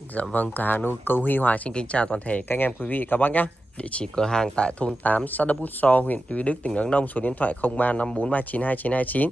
Dạ vâng, cửa hàng nuôi câu Huy Hòa xin kính chào toàn thể các anh em quý vị các bác nhé. Địa chỉ cửa hàng tại thôn 8, xã Đắk Bút So, huyện Tuy Đức, tỉnh Đắk Nông, số điện thoại 0354392929.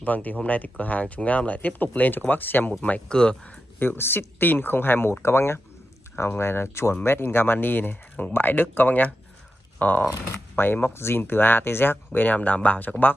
Vâng thì hôm nay thì cửa hàng chúng em lại tiếp tục lên cho các bác xem một máy cưa hiệu Sitin 021 các bác nhé. À, hàng này là chuẩn made in Germany này, hàng bãi Đức các bác nhé. Đó, ờ, máy móc zin từ A tới Z bên em đảm bảo cho các bác.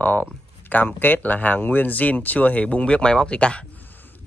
Đó, cam kết là hàng nguyên zin chưa hề bung biếc máy móc gì cả.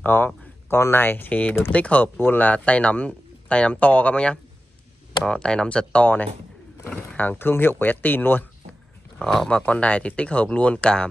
Đó, con này thì được tích hợp luôn là tay nắm tay nắm to các bác nhá. Đó, tay nắm giật to này. Hàng thương hiệu của Estin luôn. Đó, và con này thì tích hợp luôn cả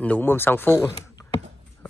núm mâm xăng phụ.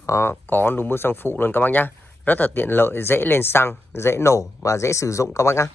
Đó, có núm mâm xăng phụ luôn các bác nhá. Rất là tiện lợi dễ lên xăng dễ nổ và dễ sử dụng các bác nhá.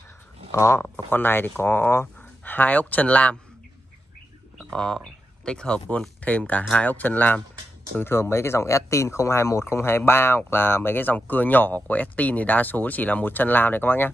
Đó con này thì có hai ốc chân lam. Đó, tích hợp luôn thêm cả hai ốc chân lam thường thường mấy cái dòng Estin 021 023 hoặc là mấy cái dòng cưa nhỏ của Estin thì đa số chỉ là một chân lam này các bác nhá.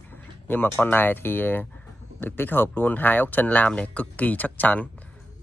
Nhưng mà con này thì được tích hợp luôn hai ốc chân lam này cực kỳ chắc chắn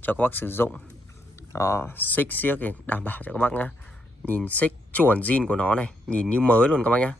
cho các bác sử dụng. Đó, xích xiếc thì đảm bảo cho các bác nhá. Nhìn xích chuẩn zin của nó này, nhìn như mới luôn các bác nhá.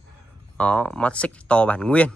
Đó, mắt xích to bản nguyên.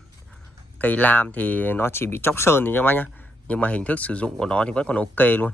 Cây lam thì nó chỉ bị chóc sơn thì các bác nhá. Nhưng mà hình thức sử dụng của nó thì vẫn còn ok luôn.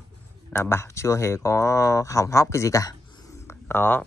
Đảm bảo chưa hề có hỏng hóc cái gì cả đó.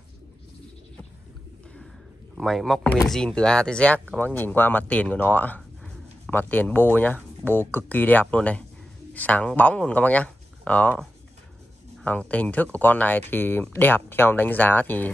Máy móc nguyên zin từ A tới Z. Các bác nhìn qua mặt tiền của nó mặt tiền bô nhá. Bô cực kỳ đẹp luôn này. Sáng bóng luôn các bác nhá. Đó. Hàng hình thức của con này thì đẹp theo đánh giá thì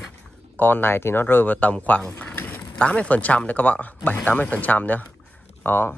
con này thì nó rơi vào tầm khoảng 80 phần trăm đấy các bạn 7 80 phần trăm nữa đó.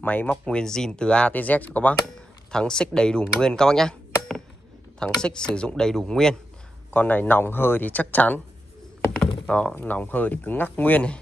Máy móc nguyên zin từ A tới Z cho các bác. Thắng xích đầy đủ nguyên các bác nhá. Thắng xích sử dụng đầy đủ nguyên con này nòng hơi thì chắc chắn. Đó, nòng hơi thì cứng ngắc nguyên này.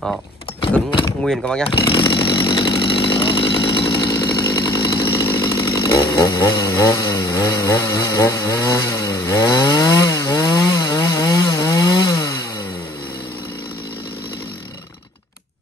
Đó, cứng ngắc nguyên các bác nhá.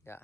Dạ.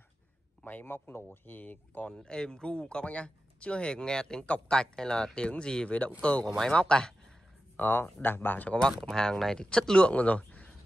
máy móc nổ thì còn êm ru các bác nhá. Chưa hề nghe tiếng cọc cạch hay là tiếng gì về động cơ của máy móc cả đó đảm bảo cho các bác. Hàng này thì chất lượng luôn rồi.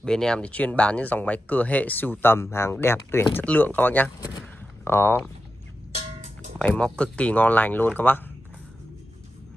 Bên em thì chuyên bán những dòng máy cưa hệ sưu tầm hàng đẹp tuyển chất lượng các bác nhá. Đó. Máy móc cực kỳ ngon lành luôn các bác.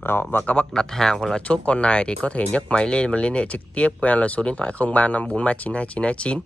Đó, và các bác đặt hàng hoặc là chốt con này thì có thể nhấc máy lên và liên hệ trực tiếp qua là số điện thoại 0354392929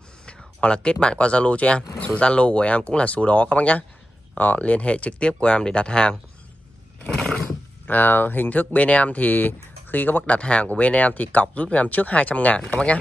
hoặc là kết bạn qua Zalo cho em. Số Zalo của em cũng là số đó các bác nhé đó, liên hệ trực tiếp của em để đặt hàng. À, hình thức bên em thì khi các bác đặt hàng của bên em thì cọc giúp cho em trước 200 ngàn các bác nhé.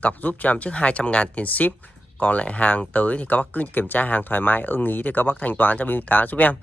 Cọc giúp cho em trước 200 ngàn tiền ship. Còn lại hàng tới thì các bác cứ kiểm tra hàng thoải mái ưng ý thì các bác thanh toán cho bên tá giúp em.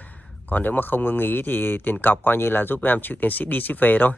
Còn nếu mà không ưng ý thì tiền cọc coi như là giúp em chịu tiền ship đi ship về thôi.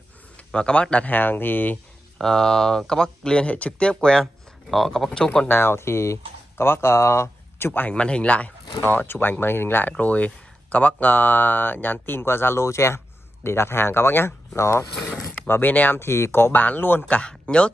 Và các bác đặt hàng thì uh, các bác liên hệ trực tiếp của em. Đó, các bác chốt con nào thì các bác uh, chụp ảnh màn hình lại. Đó chụp ảnh màn hình lại rồi các bác uh, nhắn tin qua Zalo cho em để đặt hàng các bác nhé. Đó và bên em thì có bán luôn cả nhớt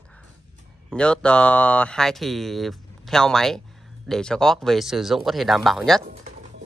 nhớt uh, hai thì theo máy để cho các bác về sử dụng có thể đảm bảo nhất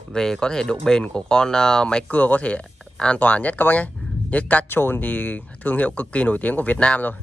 về có thể độ bền của con uh, máy cưa có thể an toàn nhất các bác nhé. Nhớt cát trôn thì thương hiệu cực kỳ nổi tiếng của Việt Nam rồi.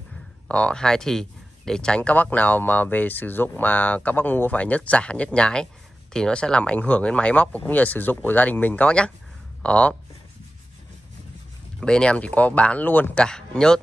Đó hai thì để tránh các bác nào mà về sử dụng mà các bác mua phải nhất giả nhất nhái thì nó sẽ làm ảnh hưởng đến máy móc và cũng như sử dụng của gia đình mình các bác nhé. Đó bên em thì có bán luôn cả nhớt.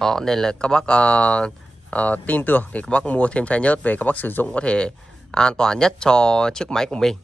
Đó nên là các bác uh, uh, tin tưởng thì các bác mua thêm chai nhớt về các bác sử dụng có thể an toàn nhất cho chiếc máy của mình.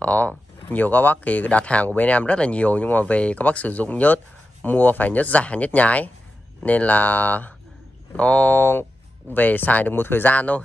Đó nhiều các bác thì đặt hàng của bên em rất là nhiều nhưng mà về các bác sử dụng nhớt mua phải nhớt giả nhớt nhái. Nên là nó về xài được một thời gian thôi.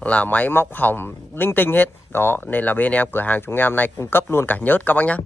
Là máy móc hỏng linh tinh hết. Đó nên là bên em cửa hàng chúng em nay cung cấp luôn cả nhớt các bác nhá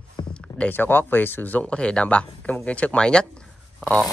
để cho các bác về sử dụng có thể đảm bảo cái, cái chiếc máy nhất. Đó.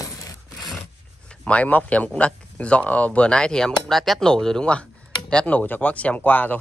máy móc thì em cũng đã dọn ờ, vừa nãy thì em cũng đã test nổ rồi đúng không ạ? Test nổ cho các bác xem qua rồi.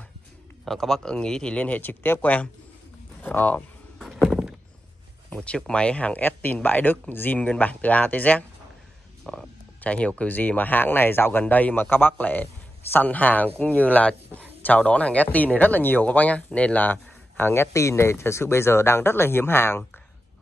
Đó, các bác ưng ý thì liên hệ trực tiếp của em. Đó. Một chiếc máy hàng Estin bãi Đức zin nguyên bản từ A tới Z. Đó. chả hiểu kiểu gì mà hãng này dạo gần đây mà các bác lại săn hàng cũng như là chào đón hàng Estin này rất là nhiều các bác nhá. Nên là hàng tin này thật sự bây giờ đang rất là hiếm hàng.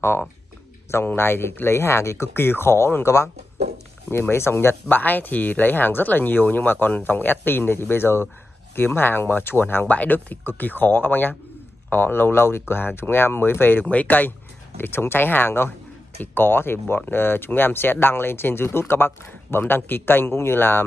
Đó dòng này thì lấy hàng thì cực kỳ khó luôn các bác. Như mấy dòng Nhật bãi thì lấy hàng rất là nhiều nhưng mà còn dòng Estin này thì bây giờ kiếm hàng mà chuồn hàng bãi Đức thì cực kỳ khó các bác nhá. Đó, lâu lâu thì cửa hàng chúng em mới về được mấy cây để chống cháy hàng thôi. Thì có thì bọn uh, chúng em sẽ đăng lên trên YouTube các bác bấm đăng ký kênh cũng như là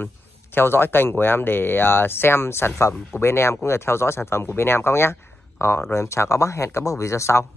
theo dõi kênh của em để uh, xem sản phẩm của bên em cũng như là theo dõi sản phẩm của bên em các bác nhé đó, rồi em chào các bác hẹn các bác ở video sau.